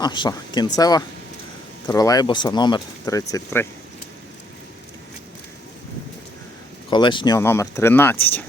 А що, кінцева тролейбуса номер 33. Колишнього номер 13.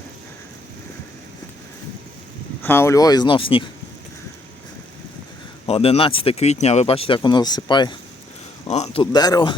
А у Львові знов сніг. 11 квітня, ви бачите, як воно засипає. О, тут дерево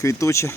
квітуче.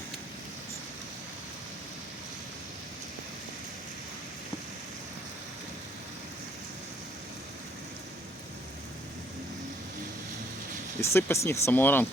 І сипе сніг з самого ранку.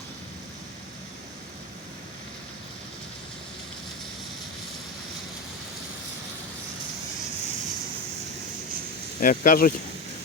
Як кажуть,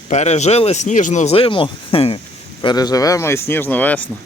пережили сніжну зиму, переживемо і сніжну весну.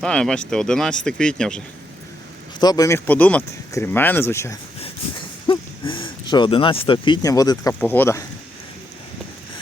Та, бачите, 11 квітня вже. Хто би міг подумати, крім мене, звичайно. Що 11 квітня буде така погода.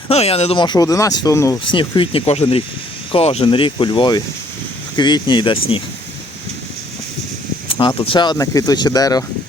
Ну, я не думав, що 11, ну сніг в квітні кожен рік. Кожен рік у Львові. В квітні йде сніг. А тут ще одне квітуче дерево. Всі, всі,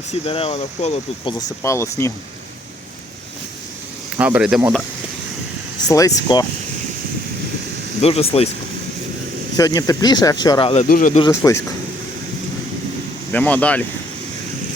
всі дерева навколо тут позасипало снігом. Добре, йдемо далі. Слизько. Дуже слизько. Сьогодні тепліше, як вчора, але дуже-дуже слизько. Йдемо далі.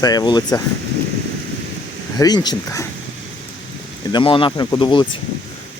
Це є вулиця Грінченка. Йдемо в напрямку до вулиці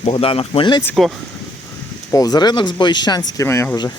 Богдана Хмельницького. Повз ринок з Боїщанським, ми його вже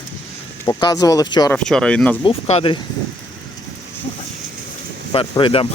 показували вчора. Вчора він у нас був в кадрі. Тепер пройдемо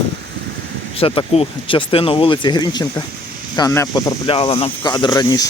ще таку частину вулиці Грінченка, яка не потрапляла нам в кадр раніше.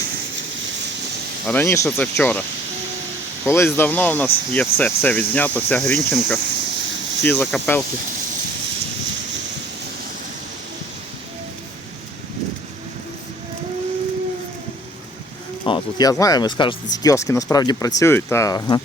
Раніше це вчора. Колись давно в нас є все, все відзнято, вся Грінченка, всі закапелки. О, тут я знаю, ви скажете, ці кіоски насправді працюють, та, ага.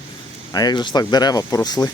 а як же ж так дерева поросли?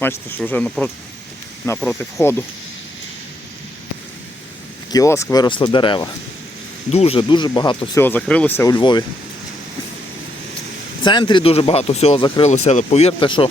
Бачите, що вже напроти напроти входу. В кіоск виросли дерева. Дуже-дуже багато всього закрилося у Львові. В центрі дуже багато всього закрилося, але повірте, що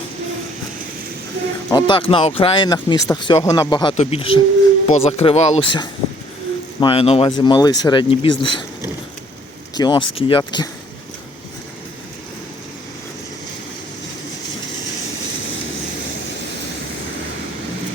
отак на окраїнах містах всього набагато більше позакривалося. Маю на увазі малий середній бізнес. Кіоски, ядки.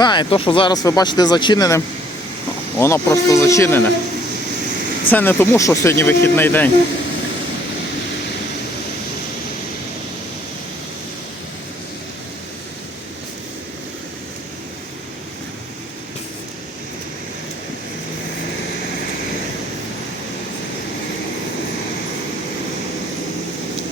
Так, і то, що зараз ви бачите зачиненим, воно просто зачинене. Це не тому, що сьогодні вихідний день.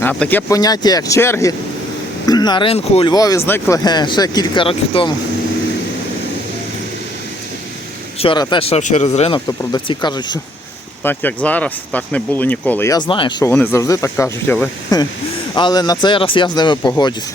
А таке поняття, як черги, на ринку у Львові зникли ще кілька років тому. Вчора теж йшов через ринок, то продавці кажуть, що так як зараз, так не було ніколи. Я знаю, що вони завжди так кажуть, але, але на цей раз я з ними погоджусь.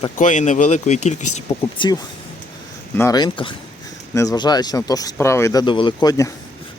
Такої невеликої кількості покупців на ринках, незважаючи на те, що справа йде до Великодня,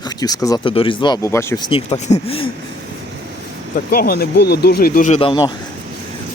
хотів сказати до Різдва, бо бачив сніг так. Такого не було дуже і дуже давно.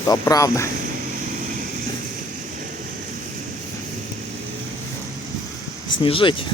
То правда. Сніжить.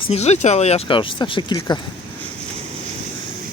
Сніжить, але я ж кажу, це ще кілька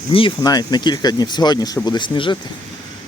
днів, навіть не кілька днів. Сьогодні ще буде сніжити.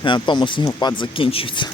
І на тому снігопад закінчується.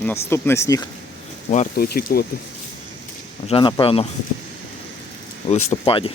Наступний сніг варто очікувати вже напевно в листопаді,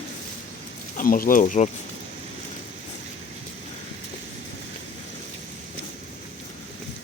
а можливо в жовтні.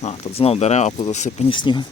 А, тут знов дерева позасипані снігом.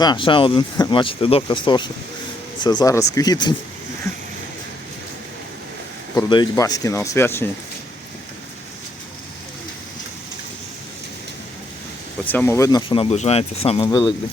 Так, ще один, бачите, доказ того, що це зараз квітень. Продають баски на освячення. По цьому видно, що наближається саме Великдень.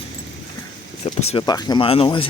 Це по святах я маю на увазі.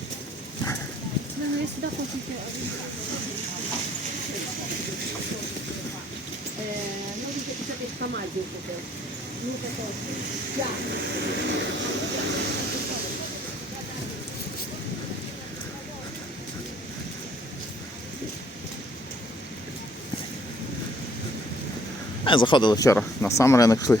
А, заходили вчора на сам ринок йшли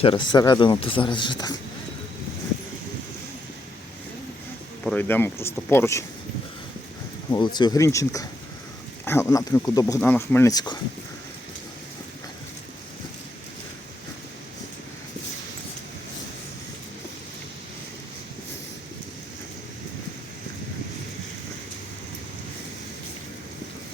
через середину, то зараз вже так. Пройдемо просто поруч вулицею Грінченка в напрямку до Богдана Хмельницького.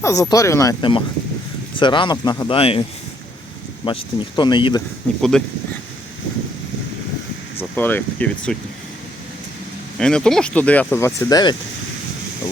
А заторів навіть нема. Це ранок, нагадаю. Бачите, ніхто не їде нікуди. Затори такі відсутні. І не тому, що 9.29,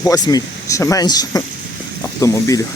8 ще менше автомобілів.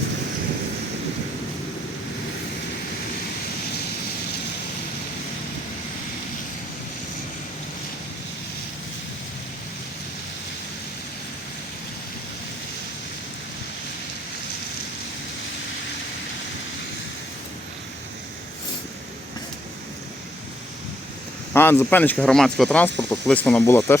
А, зупиночка громадського транспорту, колись вона була теж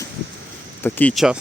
такий час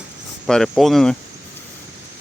переповненою.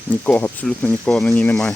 Нікого, абсолютно нікого на ній немає.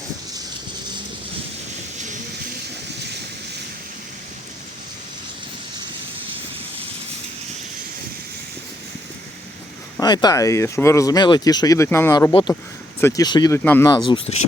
А і так, і щоб ви розуміли, ті, що їдуть нам на роботу, це ті, що їдуть нам на зустріч.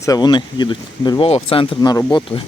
Це вони їдуть до Львова в центр на роботу.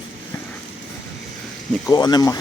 Нікого нема.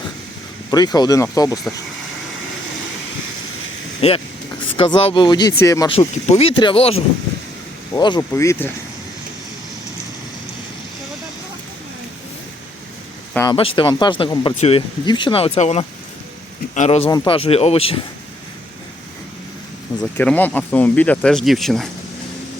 Приїхав один автобус теж. Сказав би водій цієї маршрутки, повітря вожу. Вожу повітря. А, бачите, вантажником працює. Дівчина, оця вона розвантажує овочі. За кермом автомобіля теж дівчина,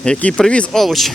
який привіз овочі.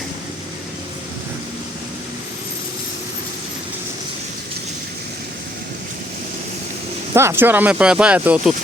Так, вчора ми пам'ятаєте, отут.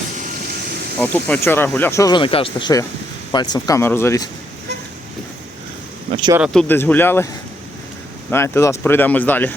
Отут ми вчора гуляли. Що ж ви не кажете, що я пальцем в камеру заліз? Ми вчора тут десь гуляли. Давайте зараз пройдемось далі.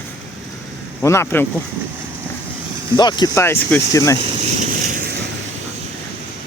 В напрямку до китайської стіни.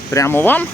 Прямо вам.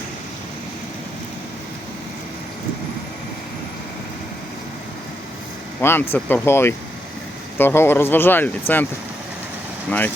Вам це торговий, торгово-розважальний центр. Навіть.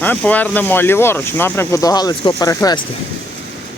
А ми повернемо ліворуч в напрямку до Галицького перехрестя.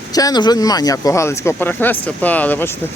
Звичайно, вже немає ніякого Галицького перехрестя, та, але бачите,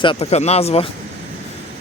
ця така назва.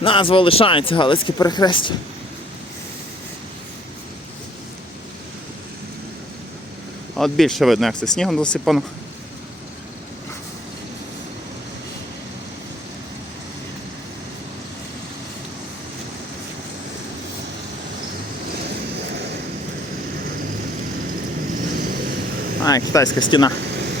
Назва лишається Галицьке перехрестя. От більше видно, як це снігом засипано. А, китайська стіна.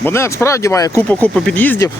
Будинок справді має купу-купу під'їздів.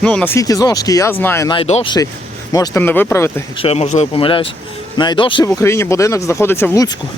Ну, наскільки знову ж я знаю, найдовший, можете мене виправити, якщо я можливо помиляюсь. Найдовший в Україні будинок знаходиться в Луцьку.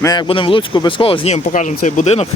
Ми як будемо в Луцьку обов'язково знімемо, покажемо цей будинок.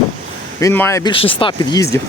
Він має більше ста під'їздів.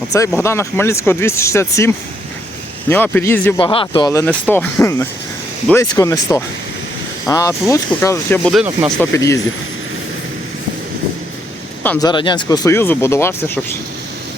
Оцей Богдана Хмельницького 267. В нього під'їздів багато, але не 100. близько не 100. А от в Луцьку кажуть, є будинок на 100 під'їздів. Там за Радянського Союзу будувався, щоб,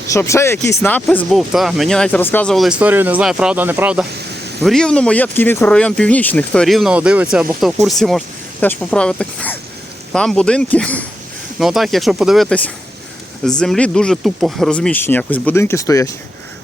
щоб ще якийсь напис був. Та. Мені навіть розказували історію, не знаю, правда, неправда. В Рівному є такий мікрорайон Північний, хто рівного дивиться або хто в курсі може теж поправити. Там будинки, ну так, якщо подивитись, з землі дуже тупо розміщені якось будинки стоять.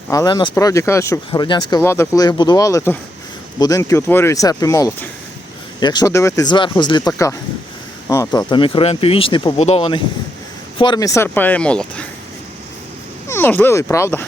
Але насправді кажуть, що радянська влада, коли їх будували, то будинки утворюють серп і молот. Якщо дивитись зверху з літака, о, то, то мікрорайон Північний побудований в формі серпа і молота. Можливо, і правда.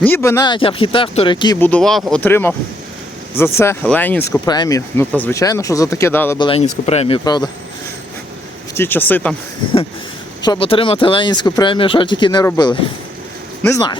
Ніби навіть архітектор, який будував, отримав за це Ленінську премію. Ну та звичайно, що за таке дали би Ленінську премію, правда? В ті часи там, щоб отримати Ленінську премію, що тільки не робили. Не знаю.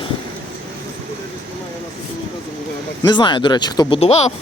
Не знаю, до речі, хто будував.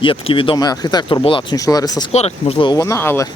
Є такий відомий архітектор, була точніше Лариса Скорик, можливо, вона, але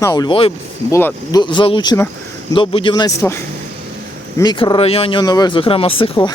на, у Львові була залучена до будівництва мікрорайонів нових, зокрема Сихова.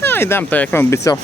А йдемо, так як вам обіцяв.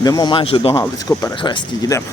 Йдемо майже до Галицького перехрестя, йдемо.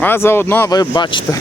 А заодно ви бачите,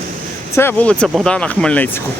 це вулиця Богдана Хмельницького.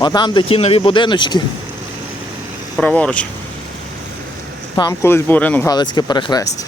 А там, де ті нові будиночки, праворуч. Там колись був ринок Галицьке перехрестя.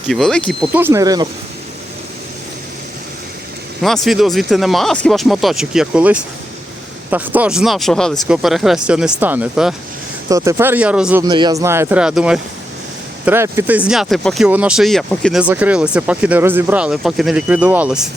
Такий великий, потужний ринок. У нас відео звідти нема, а хіба шматочок є колись. Та хто ж знав, що Галицького перехрестя не стане, та? То тепер я розумний, я знаю, треба, думаю, треба піти зняти, поки воно ще є, поки не закрилося, поки не розібрали, поки не ліквідувалося.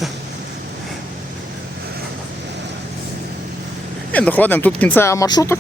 Та. І доходимо тут кінцева маршруток.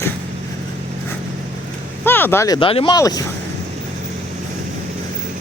А далі, далі Малихів.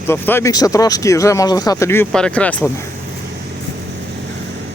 То в той бік ще трошки вже можна сказати Львів перекреслено.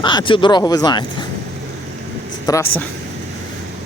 А, цю дорогу ви знаєте. Це траса.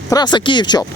Траса Київ-Чоп.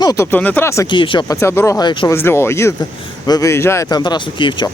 Ну, тобто не траса Київ-Чоп, а ця дорога, якщо ви з Львова їдете, ви виїжджаєте на трасу Київ-Чоп.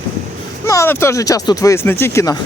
Ну, але в той же час тут виїзд не тільки на,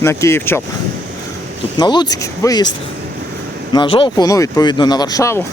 на Київ-Чоп. Тут на Луцьк виїзд, на Жовку, ну, відповідно, на Варшаву,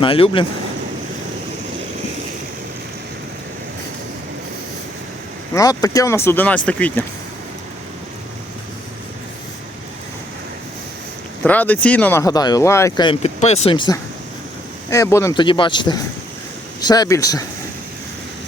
на Люблін. Ну, От таке у нас 11 квітня. Традиційно нагадаю, лайкаємо, підписуємося. І будемо тоді бачити ще більше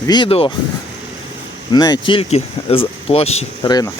відео не тільки з площі ринок.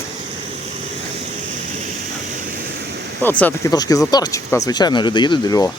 То це такий трошки заторчик, та звичайно люди їдуть до Львова.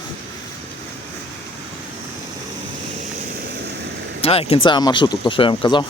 А і кінцева маршруту, то що я вам казав.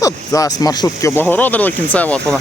Тут зараз маршрутки облагородили кінцево, от вона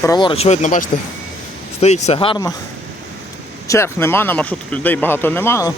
праворуч видно, бачите, стоїть все гарно. Черг нема, на маршрутах людей багато нема. ну,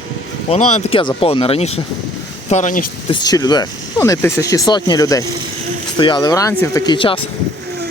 Воно не таке заповнене раніше. Та раніше тисячі людей. Ну не тисячі, сотні людей стояли вранці в такий час.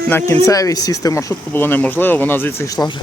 На кінцевій сісти в маршрутку було неможливо, вона звідси йшла вже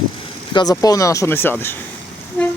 така заповнена, що не сядеш.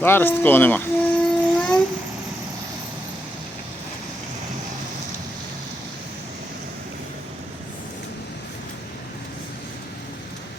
Зараз такого нема.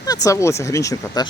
А це вулиця Грінченка теж.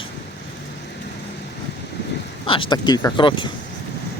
Аж так кілька кроків.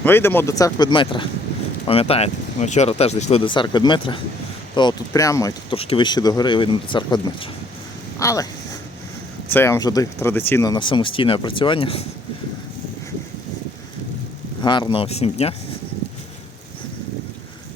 Вийдемо до церкви Дмитра. Пам'ятаєте, ми вчора теж зайшли до церкви Дмитра, то тут прямо і тут трошки вище до гори і вийдемо до церкви Дмитра. Але це я вам вже даю традиційно на самостійне опрацювання. Гарного всім дня.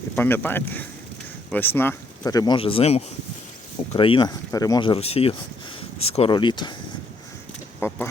І пам'ятайте, весна переможе зиму, Україна переможе Росію. Скоро літо. Па-па.